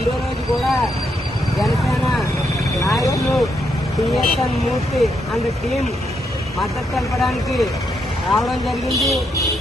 రెండో రోజు కూడా జనసేన నాయకులు టిఎస్ఎన్ మూర్తి అండ్ టీం మద్దతు తెలపడానికి రావడం జరిగింది.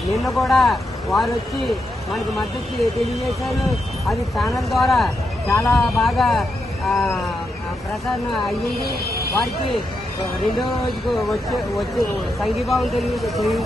నిన్న కూడా వారు వచ్చి మనకు మద్దతు తెలియజేశారు. అది ఛానల్ ద్వారా చాలా బాగా ప్రసారణ అయ్యింది. వారికి రెండో రోజుకు వచ్చే వచ్చే సంఘీభావం తెలియ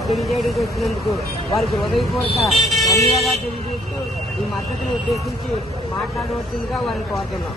తెలియజేయడానికి వచ్చినందుకు వారికి హృదయపూర్వక ధన్యవాదాలు తెలియజేస్తూ ఈ మద్దతును ఉద్దేశించి మాట్లాడవలసిందిగా వారిని కోరుతున్నాం.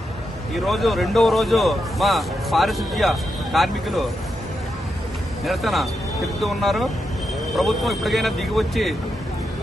ఈ రోజు రెండవ రోజు మా పారిశుద్ధ్య కార్మికులు నిరసన తెలుపుతూ ఉన్నారు. ప్రభుత్వం ఇప్పటికైనా దిగి వచ్చి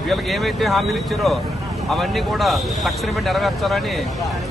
వీళ్ళకి ఏమైతే హామీలు ఇచ్చారో అవన్నీ కూడా తక్షణమే నెరవేర్చాలని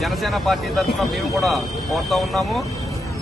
జనసేన పార్టీ తరఫున మేము కూడా కోరుతా ఉన్నాము.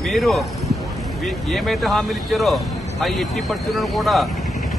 మీరు ఏమైతే హామీలు ఇచ్చారో అవి ఎట్టి పరిస్థితులను కూడా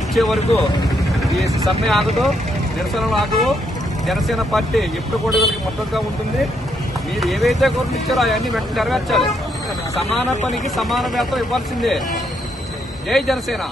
ఇచ్చే వరకు ఈ సమ్మె ఆగదు నిరసనలు ఆగవు. జనసేన పార్టీ ఎప్పుడు కూడా వీళ్ళకి మద్దతుగా ఉంటుంది. మీరు ఏవైతే కోరికలు ఇచ్చారో అవన్నీ వెంటనే నెరవేర్చాలి. సమాన పనికి సమాన వేతనం ఇవ్వాల్సిందే. జై జనసేన.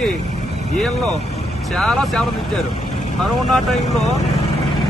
ప్రభుత్వానికి వీళ్ళు చాలా సేవలు ఇచ్చారు కరోనా టైంలో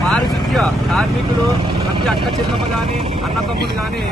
పారిశుద్ధ్య కార్మికులు ప్రతి అక్క చెల్లెమ్మ కానీ అన్నతమ్ములు కానీ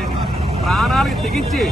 ప్రాణాలకి తెగించి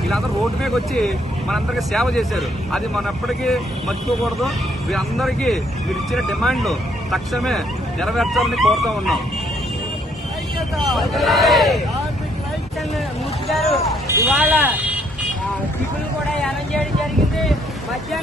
వీళ్ళందరూ రోడ్డు మీదకి వచ్చి మనందరికీ సేవ చేశారు. అది మనం ఎప్పటికీ మర్చిపోకూడదు. వీరందరికీ మీరు ఇచ్చిన డిమాండ్ తక్షణమే నెరవేర్చాలని కోరుతూ ఉన్నాం.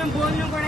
మధ్యాహ్నం భోజనం కూడా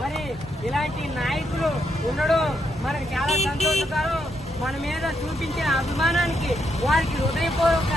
మరి ఇలాంటి నాయకులు ఉండడం మనకు చాలా సంతోషకరం. మన మీద చూపించే అభిమానానికి వారికి హృదయపూర్వక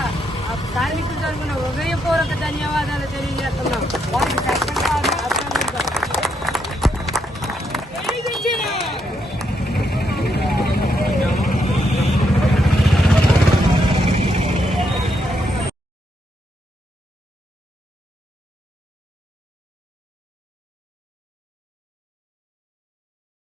కార్మికులు తరఫున హృదయపూర్వక ధన్యవాదాలు తెలియజేస్తాం